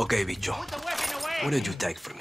Okay, bicho. What did you take from me?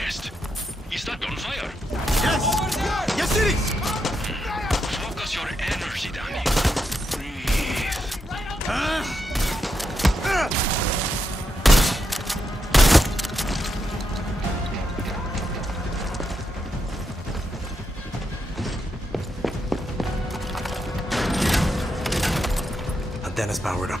is powered up.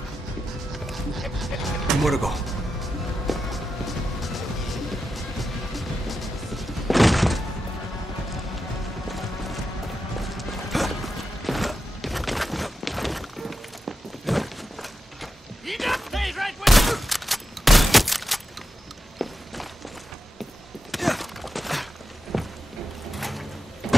More to go.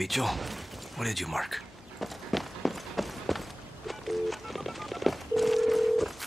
Vigil. What did you mark?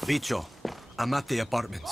Bicho, I'm at the apartments.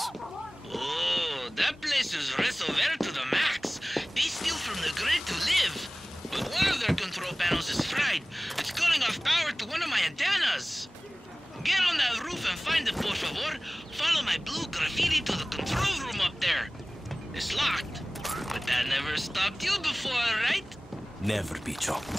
bicho.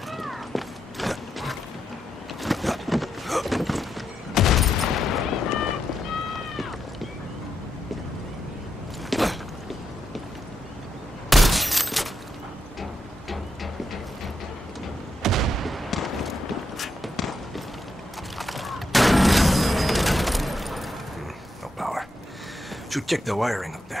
Should check the wiring up there.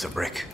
There's a brick.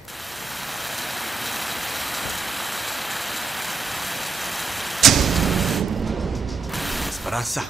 Esperanza,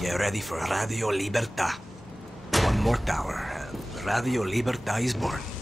get ready for Radio Libertad. One more tower, and Radio Libertad is born.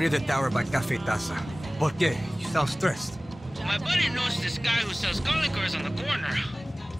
near the tower by Cafe Taza. Por qué? You sound stressed. My buddy knows this guy who sells calicors on the corner.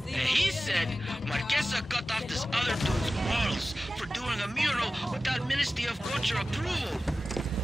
And he said Marquesa cut off this other dude's morals for doing a mural without Ministry of Culture approval.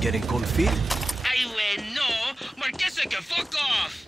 Getting cold? I will no. Marquesa can fuck off.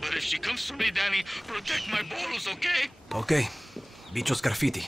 But if she comes for me, Danny, protect my bottles, okay? Okay. Bichos graffiti.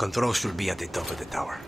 Control should be at the top of the tower.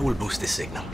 That will boost the signal.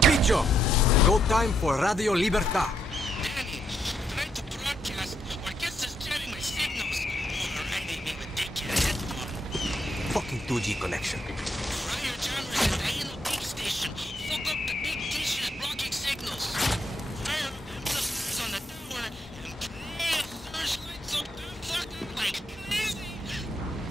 Bicho! Go time for Radio Libertad. Danny, trying to broadcast. Marquesa's jamming my signals. Or I may be with dickhead. Fucking 2G connection.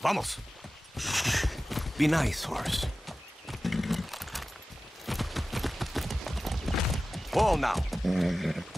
Vamos. Be nice, horse. Fall now.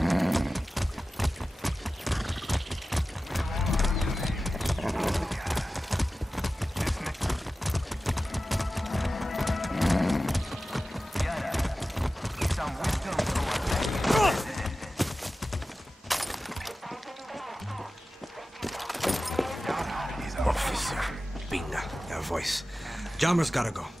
Jammer's gotta go.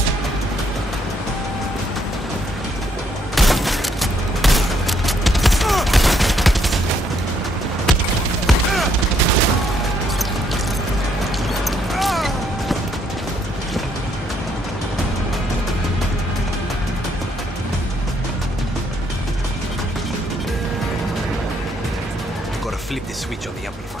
Switch on the amplifier.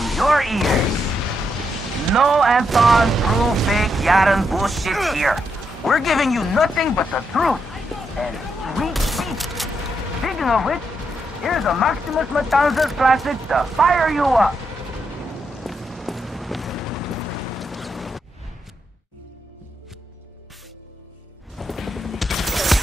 To your ears. No Anton, true, fake, Yaran bullshit here. We're giving you nothing but the truth and sweet speech. Speaking of which, here's a Maximas Matanzas classic to fire you up.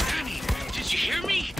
Danny, did you hear me?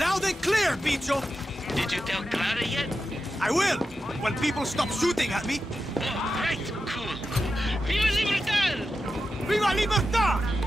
Loud and clear, Bicho! Did you tell Clara yet? I will! When people stop shooting at me! Oh, right. Cool, cool. Viva Libertad! Viva Libertad!